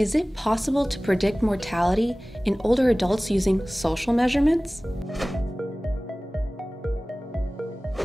Is it possible to predict mortality in older adults using social measurements?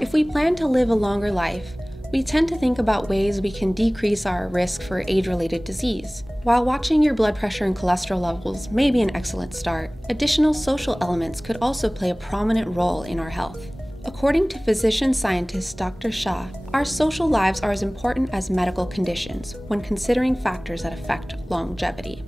If we plan to live a longer life, we tend to think about ways we can decrease our risk for age related disease. While watching your blood pressure and cholesterol levels may be an excellent start, additional social elements could also play a prominent role in our health. According to physician scientist Dr. Shah, our social lives are as important as medical conditions when considering factors that affect longevity.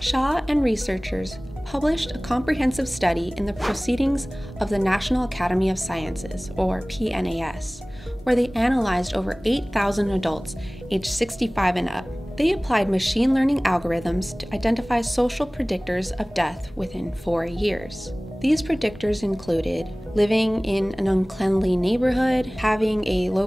Shah and researchers published a comprehensive study in the Proceedings of the National Academy of Sciences, or PNAS, where they analyzed over 8,000 adults aged 65 and up. They applied machine learning algorithms to identify social predictors of death within four years. These predictors included living in an uncleanly neighborhood, having a low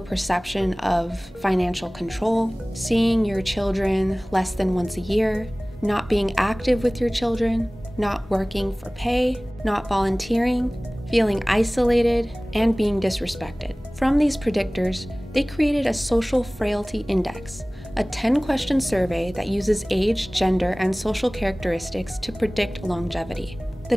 perception of financial control, seeing your children less than once a year, not being active with your children, not working for pay, not volunteering, feeling isolated, and being disrespected. From these predictors, they created a social frailty index, a 10 question survey that uses age, gender, and social characteristics to predict longevity. The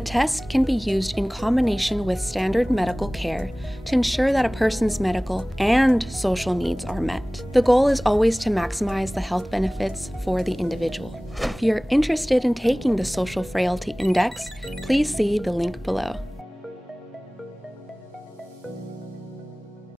test can be used in combination with standard medical care to ensure that a person's medical and social needs are met. The goal is always to maximize the health benefits for the individual. If you're interested in taking the Social Frailty Index, please see the link below.